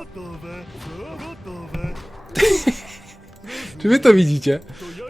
Gotowe? Gotowe. Czy wy to widzicie?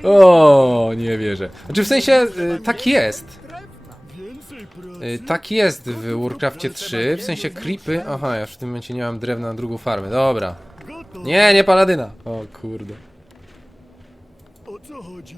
O, nie wierzę. Znaczy w sensie, y, tak jest. Y, tak jest w Warcraftie 3, w sensie creepy. Aha, ja już w tym momencie nie mam drewna na drugą farmę. Dobra. Nie, nie paladyna. O kurde. O co chodzi?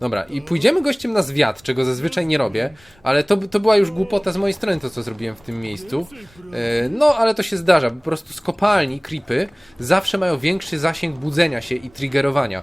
Dobra, i pójdziemy gościem na zwiat, czego zazwyczaj nie robię, ale to, to była już głupota z mojej strony, to co zrobiłem w tym miejscu. E, No, ale to się zdarza, po prostu z kopalni creepy zawsze mają większy zasięg budzenia się i triggerowania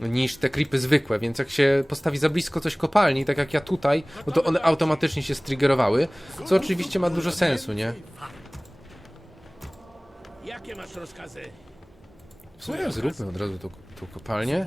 niż te creepy zwykłe, więc jak się postawi za blisko coś kopalni, tak jak ja tutaj, no to one automatycznie się striggerowały, co oczywiście ma dużo sensu, nie? Jakie masz rozkazy? W sumie zróbmy od razu tą, tą kopalnię.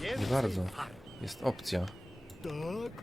Nie bardzo. Jest opcja. Tak.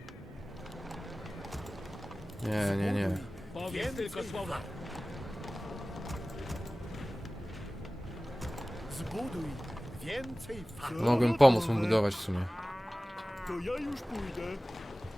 Nie, nie, nie. Powiedz tylko słowa. Zbuduj. Więcej farm. Mogłem pomóc mu budować w sumie. To ja już pójdę.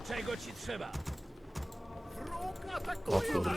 Czego ci trzeba? Wróg O atakuje. kurde.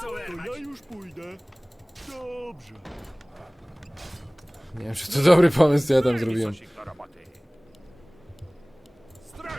To ja już pójdę. Dobrze. Nie wiem, czy to dobry pomysł, co ja tam zrobiłem.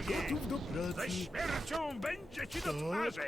Gotów do pracy. Śmiercią będzie ci do twarzy!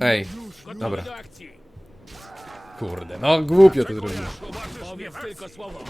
Ej, Gotowi Dobra. do akcji. kurde, no głupio to zrobiłem. Powiedz tylko słowo.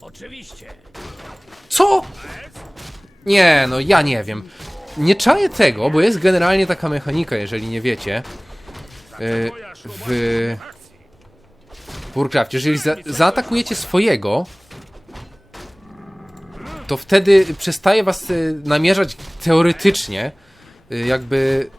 Oczywiście. Co? Nie, no ja nie wiem. Nie czaję tego, bo jest generalnie taka mechanika, jeżeli nie wiecie. yy, W Warcraft, jeżeli za zaatakujecie swojego, to wtedy przestaje was y, namierzać teoretycznie y, jakby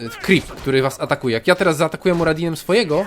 y, creep, który was atakuje. Jak ja teraz zaatakuję Muradinem swojego,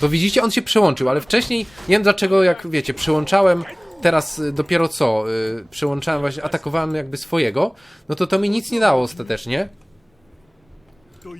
to widzicie, on się przełączył, ale wcześniej, nie wiem dlaczego, jak wiecie, przełączałem teraz dopiero co, przełączałem właśnie, atakowałem jakby swojego, no to to mi nic nie dało ostatecznie,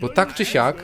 bo tak czy siak.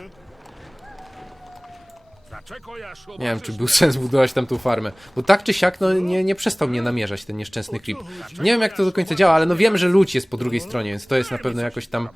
Nie wiem, czy był sens budować tam tą farmę, bo tak czy siak, no nie, nie przestał mnie namierzać ten nieszczęsny creep. Nie wiem, jak to do końca działa, ale no wiem, że ludź jest po drugiej stronie, więc to jest na pewno jakoś tam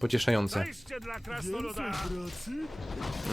pocieszające.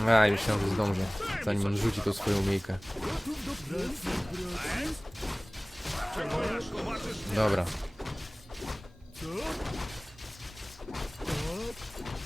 A, myślałem, że zdążę, zanim on rzuci tą swoją. Pracy. Dobra.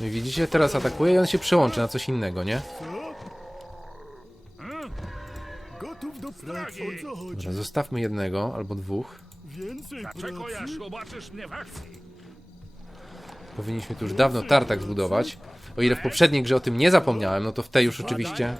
No widzicie, teraz atakuje i on się przełączy na coś innego, nie? Co? Gotów do pracy. O co chodzi? Dobra, zostawmy jednego albo dwóch. Więcej pracy. zobaczysz mnie w akcji. Powinniśmy tu już dawno tartak zbudować. O ile w poprzedniej grze o tym nie zapomniałem, no to w tej już oczywiście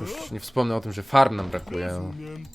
już nie wspomnę o tym, że farm nam brakuje. Rozumiem.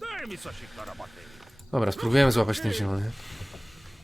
Daj mi coś do roboty. Dobra, spróbujemy złapać ten zielony.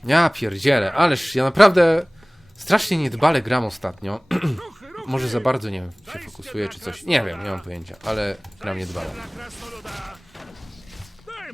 Ja pierdzielę, ależ ja naprawdę strasznie niedbale gram ostatnio. Może za bardzo, nie wiem, się fokusuję czy coś. Nie wiem, nie mam pojęcia, ale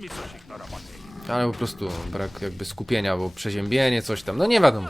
coś do roboty. Ale po prostu brak jakby skupienia, bo przeziębienie, coś tam, no nie wiadomo.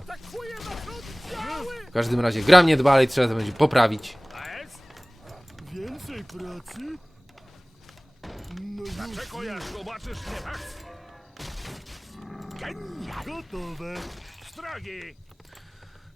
W każdym razie gram niedbale i trzeba to będzie poprawić. Więcej pracy? No już, Czego zobaczysz mnie akcji? gotowe. Stragi!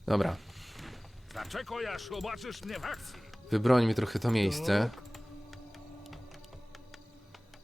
Dobra, Dlaczego ja zobaczysz mnie w akcji? wybrońmy trochę to miejsce.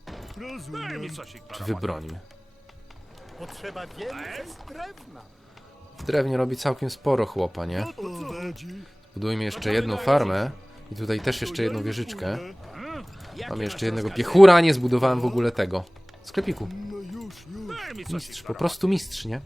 Daj mi Rozumiem. coś Czy wybrońmy? Potrzeba więcej drewna. W drewnie robi całkiem sporo chłopa, nie? Budujmy jeszcze jedną farmę. I tutaj też jeszcze jedną wieżyczkę. Jakie Mamy jeszcze jednego piechura, nie zbudowałem w ogóle tego. Sklepiku. No Mistrz, po prostu mistrz, nie?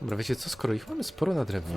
Dobra, wiecie co, skoro ich mamy sporo na drewnie?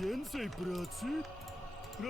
Więcej pracy?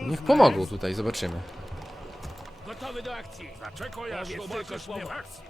niech pomogą tutaj, zobaczymy. Gotowy do akcji. Dlaczego ja zobaczysz mnie w akcji?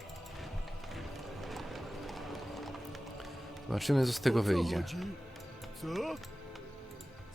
Zobaczymy, co z tego wyjdzie. Co?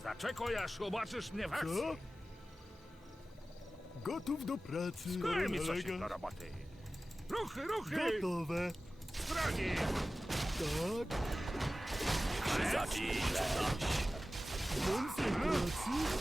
Dlaczego ja zobaczysz mnie w akcji? Co? Gotów do pracy. Daj mi coś do roboty. Ruchy, ruchy! Gotowe. Stragi! Tak.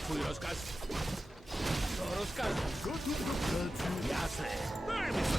Twój rozkaz? To rozkaz. Jasne.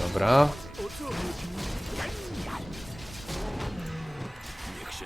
Dobra, chodzi?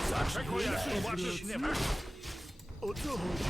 Dlaczego ja zobaczysz akcji? O co chodzi?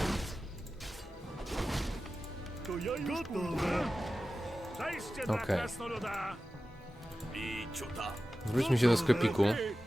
To ja już Gotowe. Zajście dla Okej. krasnoluda. I ciuta. Wróćmy się do sklepiku.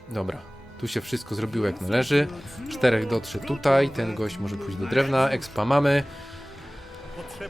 Dobra, tu się wszystko zrobiło jak należy. Czterech dotrze tutaj, ten gość może pójść do drewna, expa mamy.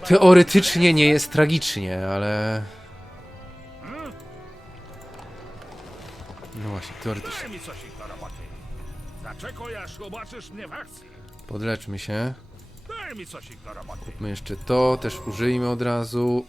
Teoretycznie nie jest tragicznie, ale... No właśnie, teoretycznie. Podleczmy się. Daj mi coś ich do roboty. My jeszcze to, też użyjmy od razu.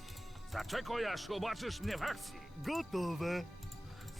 Zaczekaj, aż zobaczysz mnie w akcji. Gotowe.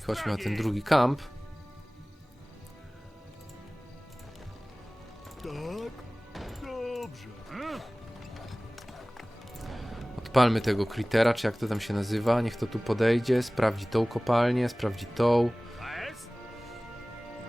Chodźmy na ten drugi kamp. Tak. Dobrze. Odpalmy tego kritera, czy jak to tam się nazywa. Niech to tu podejdzie, sprawdzi tą kopalnię, sprawdzi tą.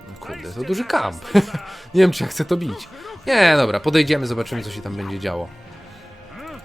No Kurde, to duży kamp. Nie wiem, czy ja chcę to bić. Nie, dobra, podejdziemy, zobaczymy, co się tam będzie działo.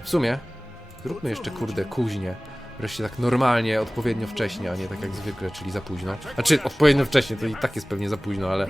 W sumie, zróbmy jeszcze, kurde, kuźnie. Wreszcie tak normalnie, odpowiednio wcześnie, a nie tak jak zwykle, czyli za późno. Znaczy, odpowiednio wcześnie, to i tak jest pewnie za późno, ale...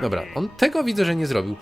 Dobra, on tego widzę, że nie zrobił.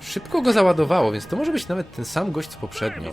Szybko go załadowało, więc to może być nawet ten sam gość, co poprzednio.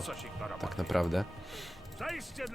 Tak naprawdę.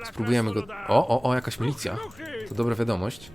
Spróbujemy go... O, o, o, jakaś milicja. To dobra wiadomość.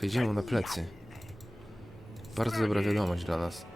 Wejdziemy na plecy. Bardzo dobra wiadomość dla nas.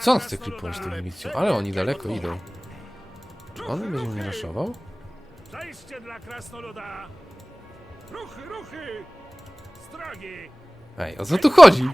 Co on chce klipować tą milicją? Ale oni daleko idą. Czy on będzie mnie raszował? Zajście dla krasnoluda. Ruchy, ruchy. Strogi. Ej, o co tu chodzi?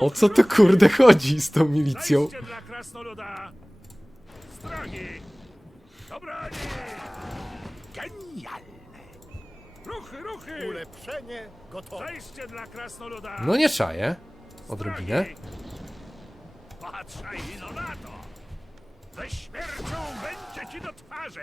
O co tu kurde chodzi z tą milicją? Zajście dla krasnoluda. Genialne. Ruchy, ruchy. Ulepszenie gotowe. Zajście dla krasnoluda. No nie czaję. Odrobinę. Patrzaj no na to. Ze śmiercią będzie ci do twarzy.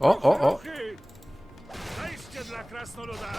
O, o, o. Ruchy. Zajście dla krasnoluda.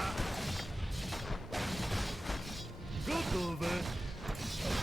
Gotowe.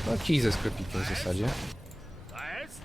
No kij ze sklepikiem w zasadzie. A jest?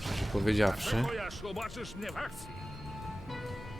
Szczerze powiedziawszy. Zobaczysz mnie w akcji.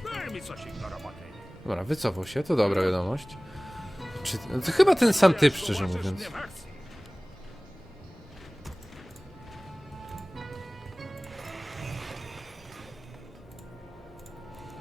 Daj mi coś do roboty. Dobra, wycofał się, to dobra wiadomość. Czy, to chyba ten sam typ, szczerze mówiąc.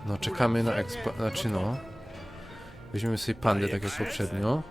No, czekamy na expa... Znaczy no. Weźmiemy sobie pandę tak jak poprzednio.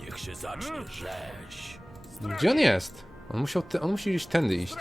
Niech się zacznie rzeź. Gdzie on jest? On musiał, te, on musi gdzieś tędy iść.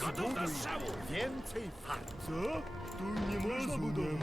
Gotów do strzału. Więcej farm. Co? Tu nie można budować.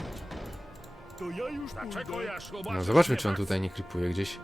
To ja już Dlaczego ja zobaczysz No zobaczmy, czy on tutaj nie klipuje gdzieś.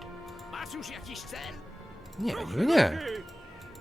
Masz już jakiś cel? Nie, niby nie.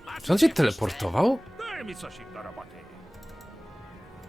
Masz Czy on już się jakiś teleportował? cel? Daj mi coś ich do roboty.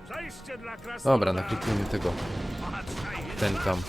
Zajście dla krasnoluda. Dobra, naklipujmy tego. Patrzaj, Ten tam.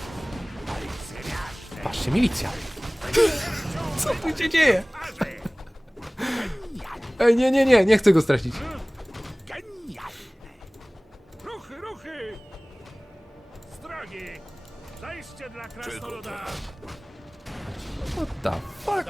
Patrzcie, milicja. Co tu się dzieje? Ej, nie, nie, nie, nie chcę go stracić. Krasnoluda. What the fuck?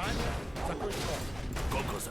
Kogo jest?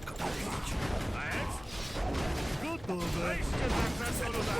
Gotowe. Zajście dla krasnoluda.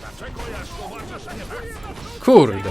Dlaczego ja zobaczysz mnie akcji? Kurde.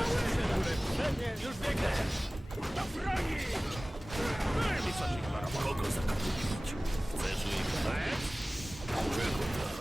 Broni. Coś ich do roboty. Kogo zakatałować? Chcesz ich Do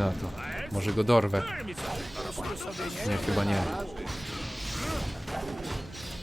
Na to. Może go dorwę. Nie, chyba nie.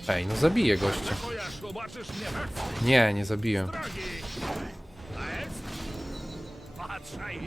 Ej, no zabiję gościa. Nie, nie jest? Patrzaj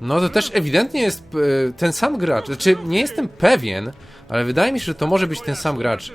no to. Też ewidentnie jest e, ten sam gracz. Znaczy, nie jestem pewien, ale wydaje mi się, że to może być ten sam gracz.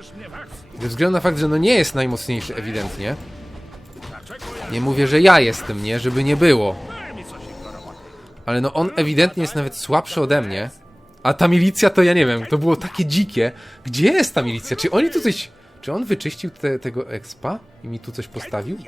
Ze względu na fakt, że no nie jest najmocniejszy ewidentnie. Nie mówię, że ja jestem, nie? Żeby nie było. Ale no on ewidentnie jest nawet słabszy ode mnie. A ta milicja to ja nie wiem, to było takie dzikie. Gdzie jest ta milicja? Czy oni tu coś... Czy on wyczyścił te, tego expa i mi tu coś postawił?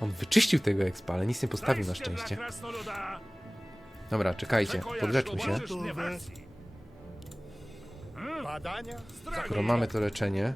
On wyczyścił tego expa, ale nic nie postawił na szczęście. Dobra, czekajcie, podleczmy się. Skoro mamy to leczenie,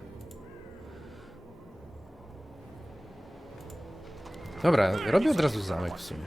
Dobra, robię od razu zamek w sumie.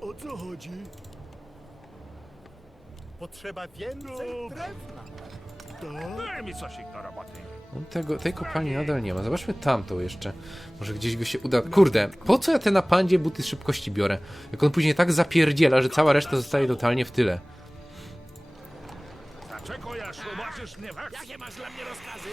O co chodzi? Potrzeba więcej drewna. Daj mi coś do roboty. No, Tego, tej kopalni nadal nie ma. Zobaczmy tamtą jeszcze. Może gdzieś by się uda. Kurde, po co ja te na pandzie buty szybkości biorę? Jak on później tak zapierdziela, że cała reszta zostaje totalnie w tyle. Aż zobaczysz mnie. Jakie masz dla mnie rozkazy?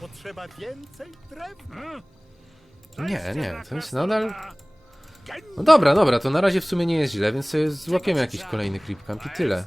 Potrzeba więcej drewna. Nie, nie, to jest nadal... No dobra, dobra, to na razie w sumie nie jest źle, więc sobie złapiemy jakiś kolejny creep camp i tyle.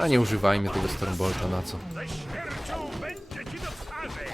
A nie używajmy tego Stormbolta, na co? Ze śmiercią będzie ci do twarzy!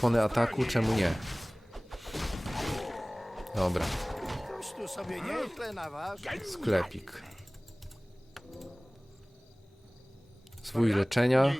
Pony ataku, czemu nie? Dobra, sklepik. Zwój leczenia.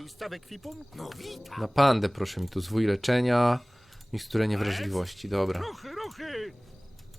No. Na pandę proszę mi tu, zwój leczenia. Miksturę niewrażliwości, dobra. Ruchy, ruchy!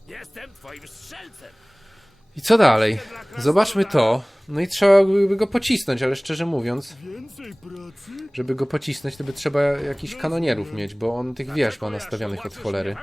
Jestem twoim strzelcem! I co dalej? Zobaczmy to. No i trzeba by go pocisnąć, ale szczerze mówiąc, żeby go pocisnąć, to by trzeba jakichś kanonierów mieć, bo on tych wież ma nastawionych od cholery.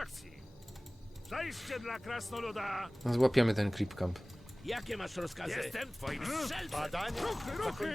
Zajście dla krasnoluda! No, Złapiemy ten creep camp. Jakie masz rozkazy? Jestem twoim strzelcem! Badania Ruchy, ruchy!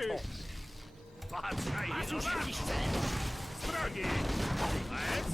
Patrzaj, Masz już jakiś cel? Drogi!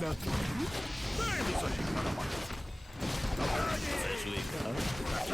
Na to? Daj mi coś!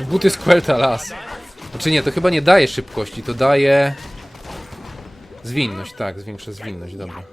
Buty z Quelta las. Znaczy nie, to chyba nie daje szybkości, to daje... Zwinność, tak, zwiększa zwinność, dobra.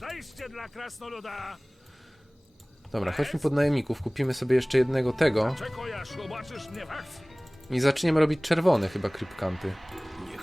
Zajście dla krasnoluda! Dobra, chodźmy pod najemników, kupimy sobie jeszcze jednego tego Czekaj, aż zobaczysz mnie w akcji! i zaczniemy robić czerwone chyba. Niech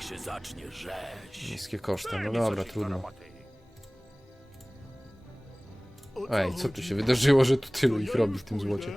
się zacznie rzeź. Niskie koszty, no dobra, trudno. Ej, co tu się wydarzyło, że tu tylu ich robi w tym złocie?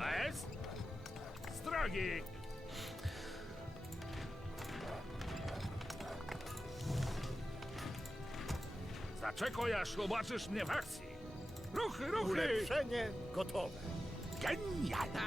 Zaczekaj, aż zobaczysz mnie w akcji! Ruchy, ruchy! Ulepszenie gotowe. Genialne!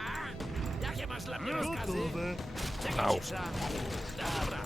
Jakie masz dla mnie rozkazy? Gotowe. Czego ci trzeba? Dobra.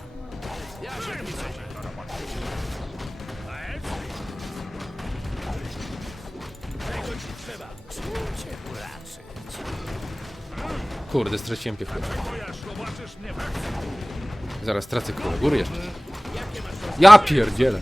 Kurde, straciłem akcji! Zaraz tracę królę góry jeszcze. Ja pierdzielę.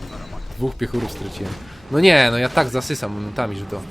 Dwóch piechurów straciłem. No nie, no ja tak zasysam momentami, że to...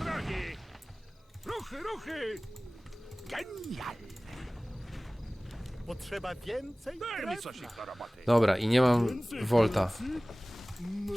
Potrzeba więcej Daj mi coś roboty. Dobra, i nie mam Volta.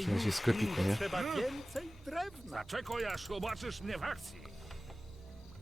Czyli się sklepiku, nie? Potrzeba więcej drewna. Zaczekaj, aż zobaczysz mnie w akcji.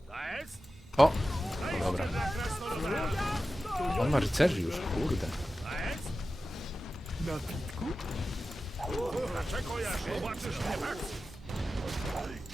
To jest? O! Daj Dobra. dla. On ma rycerzy już, kurde. To jest? Na pitku? Zaczekaj, aż zobaczysz mnie w akcji.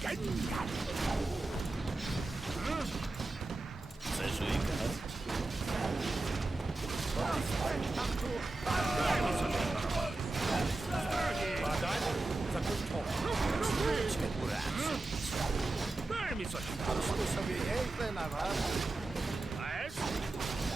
Genialne!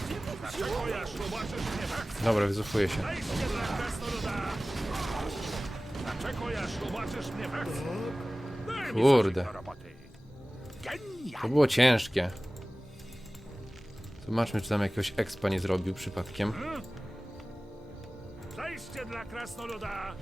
Mnie w akcji. Dobra, wycofuję się. Mnie Kurde. To było ciężkie. Zobaczmy, czy tam jakiegoś expa nie zrobił przypadkiem. Zajście dla krasnoluda.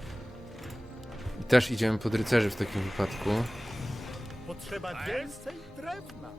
I też idziemy pod rycerzy w takim wypadku. Potrzeba więcej drewna.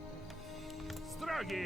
Z drogi.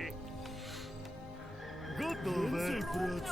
Gotowe.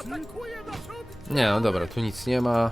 Atakuje. Nie, no dobra, tu nic nie ma.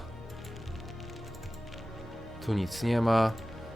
Tu nic nie ma.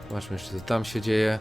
Zobaczmy jeszcze, co tam się dzieje.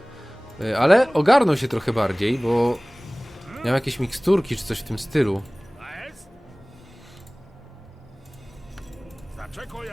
Y, Ale ogarnął się trochę bardziej, bo miał jakieś miksturki czy coś w tym stylu.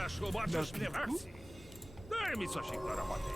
Aż zobaczysz mnie w akcji. Daj mi coś do roboty.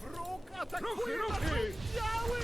Wróg atakuje oddziały.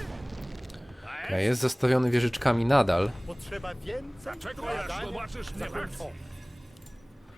Ja jest zastawiony wieżyczkami nadal. Potrzeba więcej aż Badania zobaczysz mnie w akcji. zakończone.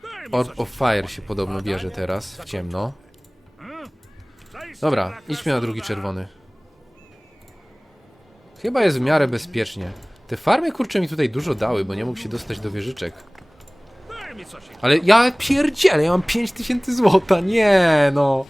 Daj mi Orb coś. of Fire się podobno bierze teraz, w ciemno. Zajście Dobra, idźmy na drugi czerwony. Chyba jest w miarę bezpiecznie. Te farmy kurcze mi tutaj dużo dały, bo nie mógł się dostać do wieżyczek. Ale ja pierdzielę, ja mam 5000 złota, nie no.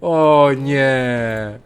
O nie.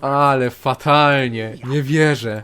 Ale fatalnie, nie wierzę.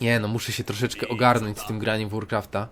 Nie no, muszę się troszeczkę ogarnąć z tym graniem w Warcrafta.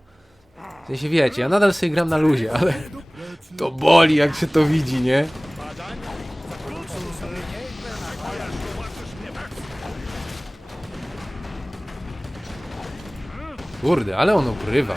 W sensie wiecie, ja nadal sobie gram na luzie, ale to boli jak się to widzi, nie? Kurde, ale on obrywa.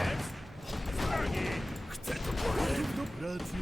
Pracy.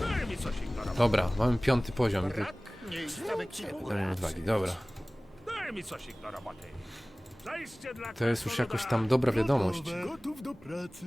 Daj mi coś. Ignora. Dobra, mamy piąty poziom. Odwagi, dobra. Daj mi coś. Ignora roboty. Zajście dla To jest już jakoś tam dobra wiadomość. Gotowe. Gotów do pracy.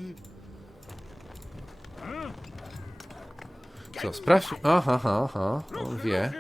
Co, sprawdź. Aha, aha, aha. On wie.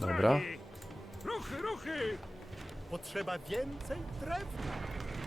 Dobra. Ruchy, ruchy. Potrzeba więcej drewna.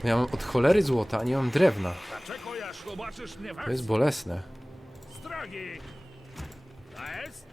Ja mam od cholery złota, a nie mam drewna. Dlaczego aż zobaczysz mnie w To jest bolesne. To jest?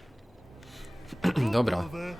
Dobra, Gotowe.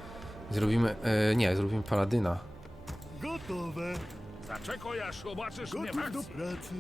zrobimy. E, nie, zrobimy paladyna. Gotowe. Dlaczego aż zobaczysz mnie Gotów do w pracy.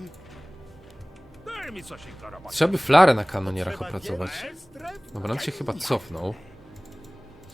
Daj mi coś. Ignora roboty. Trzeba by flarę na kanonierach Potrzeba opracować. więcej drewna. Dobra, on się chyba cofnął.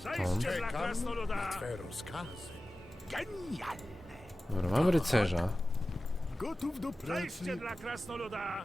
Zajście dla krasnoluda. Twe rozkazy. Genialne. Dobra, mamy rycerza. Gotów do Zajście pracy. dla krasnoluda.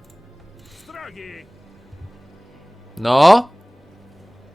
No?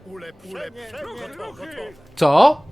Ulepszenie, gotowe. ruchy. Co?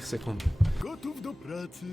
Sekund. Gotów do pracy.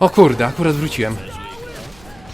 O kurde, akurat wróciłem.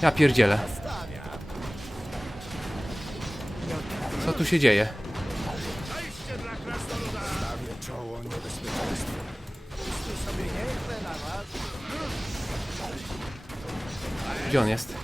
Ja pierdzielę. Co tu się dzieje? Gdzie on jest?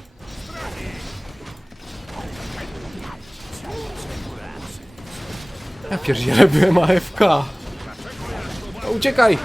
Ja pierdzielę, byłem AFK. O, uciekaj!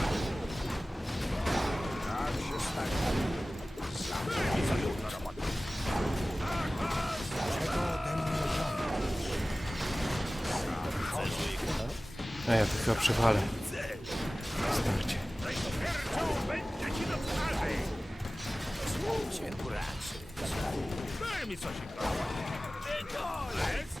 Daj mi coś. Roboty. To jest?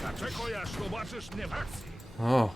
Dlaczego aż zobaczysz mnie w akcji? O,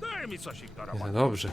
Daj mi coś. Za roboty. dobrze.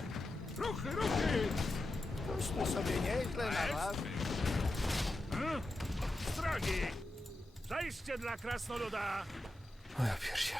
Ruchy, ruchy. sobie nieźle na was. Stragi. Zajście dla krasnoluda. O ja pierdzielę.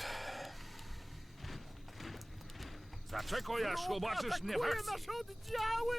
Dlaczego aż zobaczysz mnie w akcji? nasze oddziały.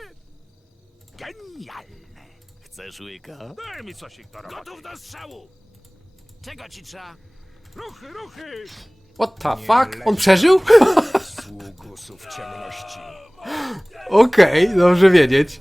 Genialne. Chcesz łyka? Daj mi coś. Ignora roboty. Gotów do strzału! Czego ci trzeba? Ruchy, ruchy. What the fuck? On przeżył? Sługusów ciemności. Okej, dobrze wiedzieć.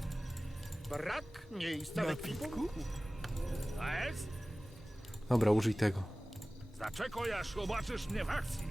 Brak miejsca w ekwipunku. To jest? Dobra, użyj tego. Dlaczego aż zobaczysz mnie w akcji?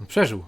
On przeżył.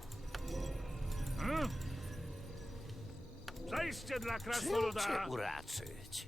Zajście dla Czym krasnoluda. uraczyć?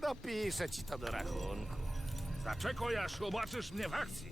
Dopiszę ci to do rachunku. Dlaczego aż zobaczysz mnie w akcji?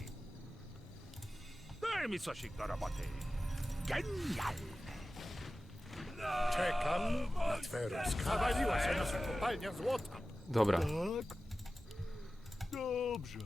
Daj mi coś do roboty. Genialne. Czekam na twe rozkazy. Zawaliła się nasza kopalnia złota. Dobra. Tak. Dobrze.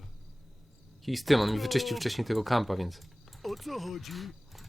I z tym on mi wyczyścił wcześniej tego kampa, więc. O co chodzi?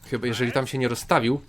Chyba jeżeli tam się nie rozstawił.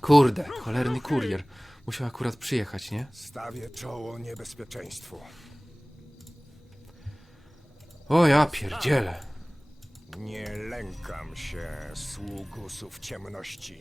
Kurde, cholerny kurier. Musiał akurat przyjechać, nie? Stawię czoło niebezpieczeństwu. O ja pierdzielę. Nie lękam się sługusów ciemności.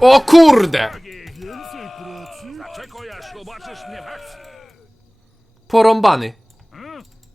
O kurde! Dlaczego aż zobaczysz mnie w akcji? Porąbany.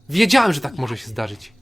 Wiedziałem, że tak może się zdarzyć.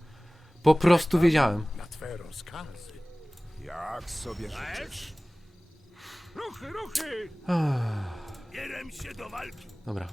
Po prostu wiedziałem. na twe rozkazy. Jak sobie życzysz? Ruchy, ruchy. Bierem się do walki. Dobra.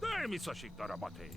Daj mi coś do roboty.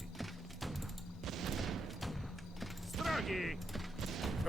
Stragi.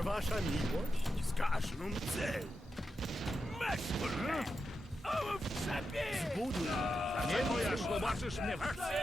Wasza miłość? Zgasz num cel. Masz kurwa. Zbuduj. Dlaczego aż zobaczysz mnie w akcji?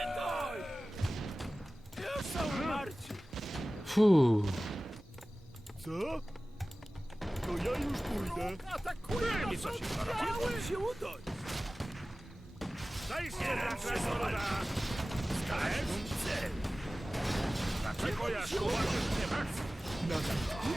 Fuh. Co? To ja już pójdę. Daj mi coś do roboty. się udać. Daj się na krasnoluda. Skałeś? Dlaczego zobaczysz mnie w akcji? Na roboty.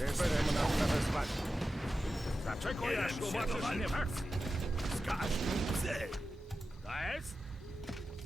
Jestem na wezwanie. Dlaczego zobaczysz mnie w akcji? Skaż cel. Dajesz?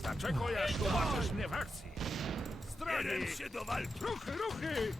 Dlaczego aż zobaczysz mnie w akcji? Strony! się do walki! Ruchy, ruchy!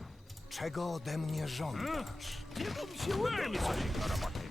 Czego ode mnie żądasz? Daj mi coś do roboty.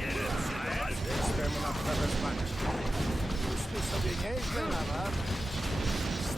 Jestem na wezwanie. Ty sobie nieźle na was.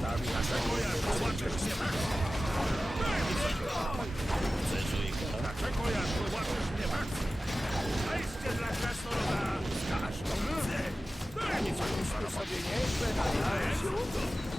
Dlaczego aż zobaczysz mnie w akcji? Daj mi coś do roboty. Dlaczego aż zobaczysz mnie w akcji? Wejście dla krasnoluda! Skaż Daj mi coś do roboty. Sobie nieźle na was.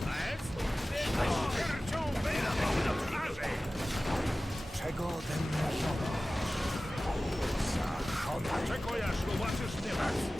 Czego ode mnie żądasz? Dlaczego aż zobaczysz mnie w akcji?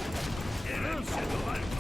Nie wiem się do walki.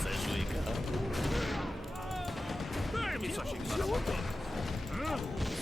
Daj mi coś do roboty.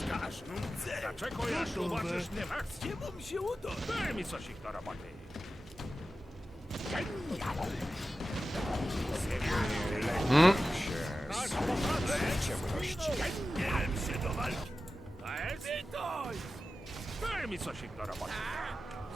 Skaż Dlaczego aż zobaczysz mnie w akcji? Mu się udać. Daj mi coś do roboty. Ciemności. Nie wiem się do walki. Dajesz? Daj mi coś do roboty.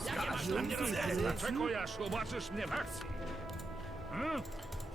Skaż Dlaczego aż zobaczysz mnie w akcji?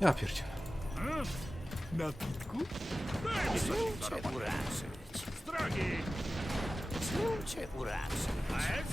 Ja pierdzielę. Na pitku? Daj mi coś do Cię roboty. uraczyć. Z drogi. Cię uraczyć? Dajesz?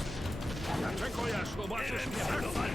Dlaczego aż zobaczysz mnie w akcji?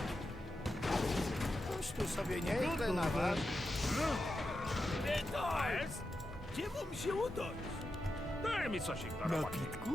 Coś tu sobie nieźle na was. Dajesz? Gdzie mu się udać? Daj mi coś do Na roboty. pitku?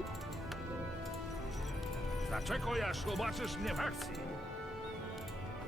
Dlaczego aż zobaczysz mnie w akcji?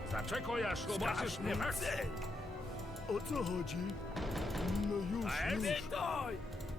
Dlaczego aż zobaczysz mnie w akcji? O co chodzi? No już, już.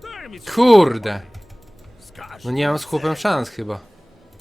Daj mi coś. Kurde. Skaż No nie mam z chłopem szans chyba.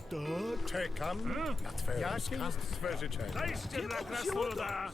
Tak? Czekam na twe Jakie jest twe życzenie? Zajście dla krasnoluda!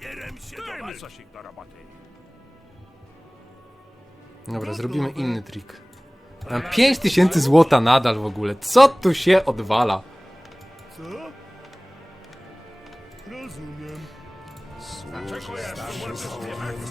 Bierem się coś do roboty. Dobra, zrobimy inny trik. Mam 5000 złota nadal w ogóle. Co tu się odwala? Co? Rozumiem.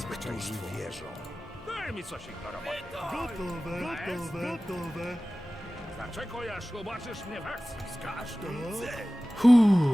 Którzy wierzą. Daj mi coś do roboty. Gotowe, gotowe, gotowe. Dlaczego ja zobaczysz mnie w akcji? Skaż. No już, już.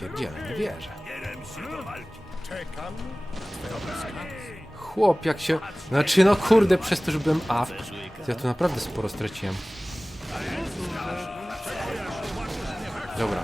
Pierdzielę, nie wierzę. Czekam Chłop, jak się... Znaczy, no kurde, przez to, że byłem AFK, to ja tu naprawdę sporo straciłem. Dobra.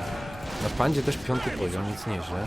Na pandzie też piąty poziom, nic nieźle.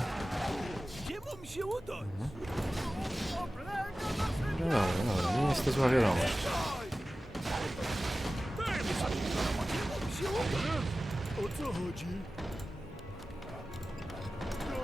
Mu się udać? No dobra, dobra, nie jest to zła wiadomość. O co chodzi?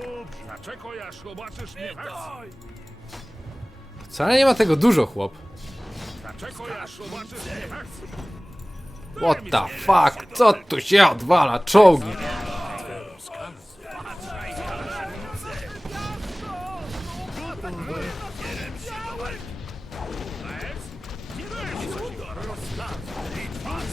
Dobrze. Dlaczego ja zobaczysz mnie w akcji? Wcale nie ma tego dużo, chłop. Dlaczego ja zobaczysz mnie w akcji? What the fuck? Co tu się odwala? Czołgi.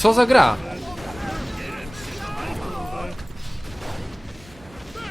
Co za gra?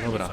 Dobra.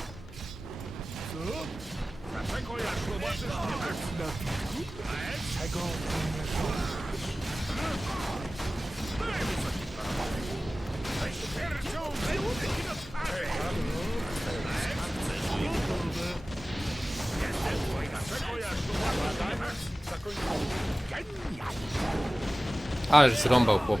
Ależ zrąbał chłop.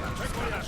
Dlaczego ja?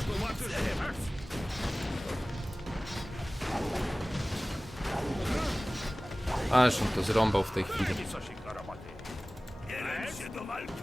Ależ on to zrąbał w tej chwili.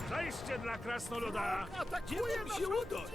Zajście dla krasnoluda. Mu się udać?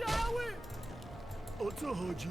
O co chodzi?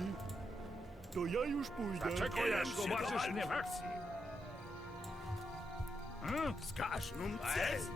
To ja już pójdę. Zaczekaj, aż zobaczysz mnie w akcji.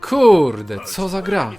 Kurde, co za gra.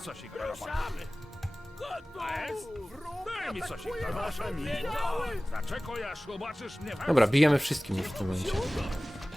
Dobra, bijemy wszystkim już w tym momencie.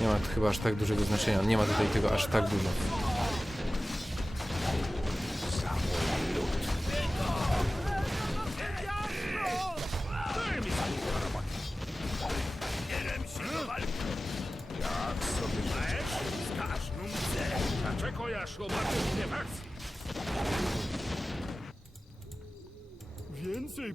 Nie ma to chyba aż tak dużego znaczenia. Nie ma tutaj tego aż tak dużo.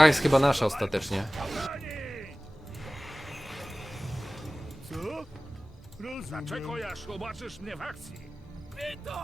Gra jest chyba nasza ostatecznie. Co? Rozumiem. Zaczekaj, aż zobaczysz mnie w akcji.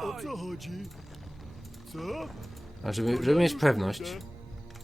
O co chodzi? Co? A żeby, żeby mieć pewność.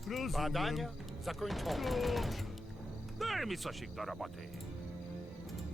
Rozumiem. Badania zakończone. Dobrze. Daj mi coś, do roboty.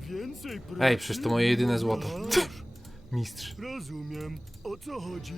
Więcej pracy? Ej, przecież to moje jedyne złoto. Masz? Mistrz. Rozumiem. O co chodzi?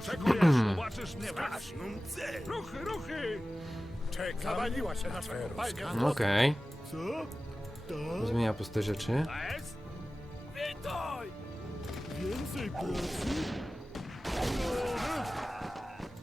Zaczekaj, aż zobaczysz mnie w akcji. Wskaż num cel. Ruchy, ruchy! Czekam. Zawaliła się nasza. No Okej. Co? Tak? Zmienia postać rzeczy. Witaj! Więcej pracy?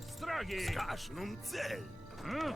Stragi! Wskaż num cel. Hmm?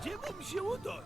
Gdzie mam się udać?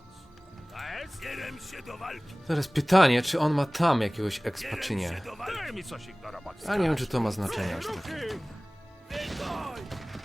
Bierem się do walki. Teraz pytanie, czy on ma tam jakiegoś expa, czy się nie. Daj mi coś, do roboty. Ale nie wiem, czy to ma znaczenie aż tak. Ruchy!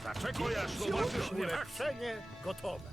Zaczekaj, aż zobaczysz mnie w akcji. Gotowe.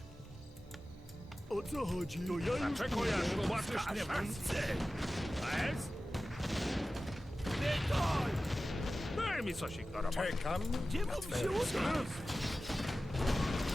O co chodzi? To ja już Zaczekaj, aż zobaczysz mnie w akcji. Jest? Witaj! Daj mi coś, roboty. Czekam. Gdzie mam się udać?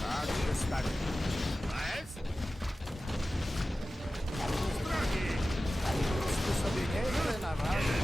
Tak się stanie. Jest? Stragi! Tu sobie nieźle na razie.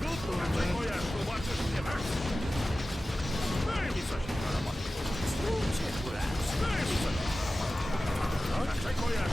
Zaczekaj, aż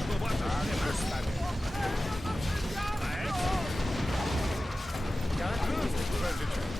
zobaczysz mnie w akcji. Jak życzenia.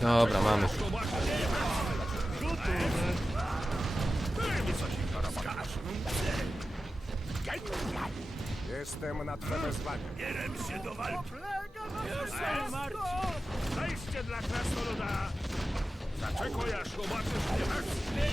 Dobra, mamy. Mi coś, num cel. Jestem na twe wezwanie. Bierem się do walki. Zajście dla krasnoluda! Zaczekaj, aż zobaczysz mnie?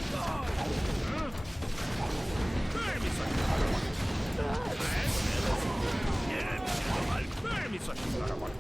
Daj mi coś udać?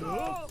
Co?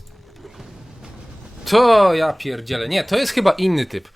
To ja pierdzielę. Nie, to jest chyba inny typ.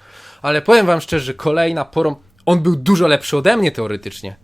Ale powiem wam szczerze, kolejna porą... On był dużo lepszy ode mnie teoretycznie.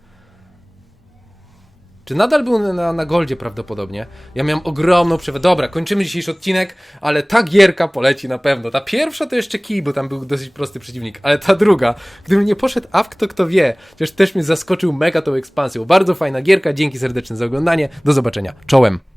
Czy nadal był na, na Goldzie prawdopodobnie? Ja miałem ogromną przewagę. Dobra, kończymy dzisiejszy odcinek, ale ta gierka poleci na pewno. Ta pierwsza to jeszcze kij, bo tam był dosyć prosty przeciwnik, ale ta druga, gdybym nie poszedł a w kto kto wie, przecież też mnie zaskoczył mega tą ekspansją. Bardzo fajna gierka, dzięki serdeczne za oglądanie, do zobaczenia. Czołem!